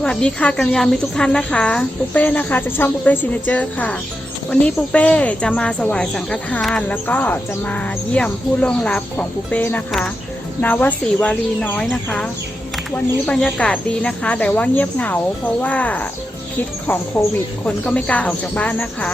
สวัสดีค่ะกัญญามีทุกท่านนะคะปูเป้นะคะจากช่องปูเป้ซินเจอร์ค่ะ วันนี้ปูเป้จะมาสวายสังฆทาน แล้วก็จะมาเยี่ยมผู้ล่วงลับของปูเป้นะคะนาวศรีวารีน้อยนะคะ วันนี้บรรยากาศดีนะคะ แต่ว่าเงียบเหงา เพราะว่าพิษของโควิด คนก็ไม่กล้าออกจากบ้านนะคะ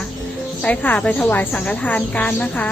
ไปค่ะไปถวายสังฆทานกันนะคะ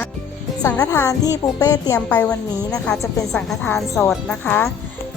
สังฆทานที่ปูเป้เตรียมไปวันนี้นะคะ จะเป็นสังฆทานสดนะคะ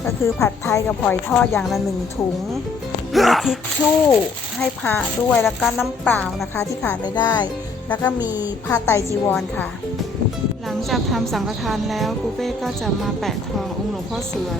ก็คือผัดไทยกับหอยทอดอย่างละหนึ่งถุง มีทิชชู่ให้พระด้วยแล้วก็น้ำเปล่านะคะที่ขาดไม่ได้ แล้วก็มีผ้าไตรจีวรค่ะ หลังจากทำสังฆทานแล้วปูเป้ก็จะมาแปะทององค์หลวงพ่อเสือ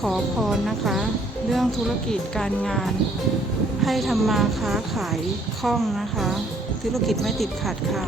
ขอพรนะคะ เรื่องธุรกิจการงาน ให้ทำมาค้าขายคล่องนะคะ ธุรกิจไม่ติดขัดค่ะ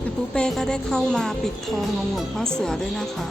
แต่ปูเป้ก็ได้เข้ามาปิดทององค์หลวงพ่อเสือด้วยนะคะ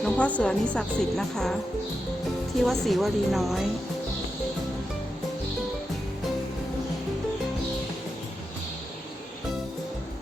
หลวงพ่อเสือนี่ศักดิ์สิทธิ์นะคะ ที่วัดศรีวลีน้อย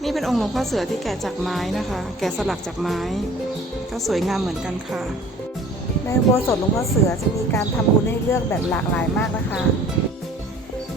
นี่เป็นองค์หลวงพ่อเสือที่แกะจากไม้นะคะ แกะสลักจากไม้ ก็สวยงามเหมือนกันค่ะ ในอุโบสถหลวงพ่อเสือจะมีการทำบุญให้เลือกแบบหลากหลายมากนะคะ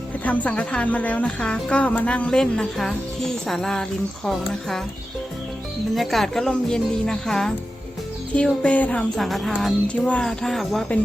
ไปทำสังฆทานมาแล้วนะคะ ก็มานั่งเล่นนะคะ ที่ศาลาริมคลองนะคะ บรรยากาศก็ลมเย็นดีนะคะ ที่เป้ทำสังฆทานที่ว่าถ้าหากว่าเป็น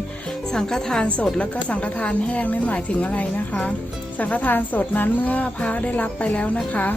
สังฆทานสดแล้วก็สังฆทานแห้งไม่หมายถึงอะไรนะคะ สังฆทานสดนั้นเมื่อพระได้รับไปแล้วนะคะ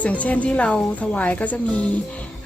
อย่างเช่นที่เราถวายก็จะมี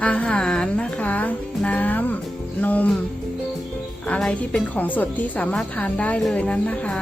อาหารนะคะ น้ำนม อะไรที่เป็นของสดที่สามารถทานได้เลยนั้นนะคะ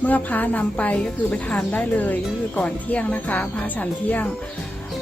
เมื่อพระนำไปก็คือไปทานได้เลยก็คือก่อนเที่ยงนะคะพระฉันเที่ยง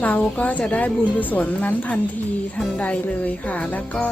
เราก็จะได้บุญกุศลนั้นทันทีทันใดเลยค่ะ แล้วก็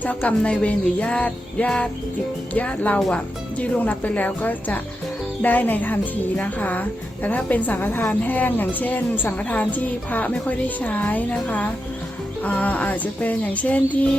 เจ้ากรรมในเวรหรือญาติญาติญาติเราอะที่ล่วงลับไปแล้วก็จะได้ในทันทีนะคะ แต่ถ้าเป็นสังฆทานแห้งอย่างเช่น สังฆทานที่พระไม่ค่อยได้ใช้นะคะ อาอาจจะเป็นอย่างเช่นที่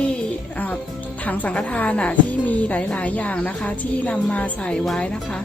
ถังสังฆทานอะที่มีหลาย ๆ อย่างนะคะ ที่นำมาใส่ไว้นะคะ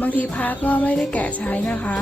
บางทีพระก็ไม่ได้แกะใช้นะคะ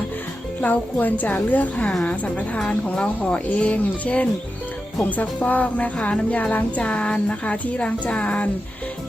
เราควรจะเลือกหาสังฆทานของเราห่อเองอย่างเช่นผงซักฟอกนะคะ น้ำยาล้างจานนะคะ ที่ล้างจาน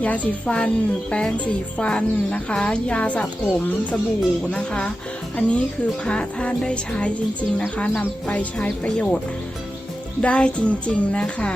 ยาสีฟัน แป้งสีฟันนะคะ ยาสระผมสบู่นะคะ อันนี้คือพระท่านได้ใช้จริง ๆ นะคะนำไปใช้ประโยชน์ ได้จริงๆนะคะ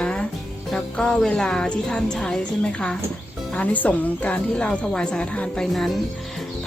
แล้วก็เวลาที่ท่านใช้ใช่ไหมคะอานิสงส์การที่เราถวายสังฆทานไปนั้น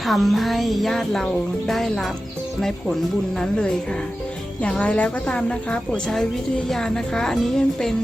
ทำให้ญาติเราได้รับในผลบุญนั้นเลยค่ะ อย่างไรแล้วก็ตามนะคะโปรดใช้วิทยานะคะ อันนี้เป็น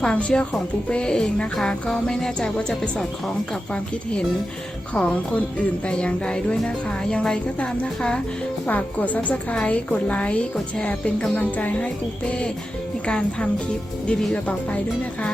ความเชื่อของปูเป้เองนะคะ ก็ไม่แน่ใจว่าจะไปสอดคล้องกับความคิดเห็นของคนอื่นแต่อย่างใดด้วยนะคะ อย่างไรก็ตามนะคะ ฝากกด subscribe กดไลค์กดแชร์เป็นกำลังใจให้ปูเป้ในการทำคลิปดีๆต่อไปด้วยนะคะ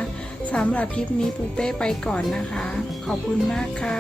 สำหรับคลิปนี้ปูเป้ไปก่อนนะคะ ขอบคุณมากค่ะ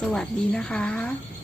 สวัสดีนะคะ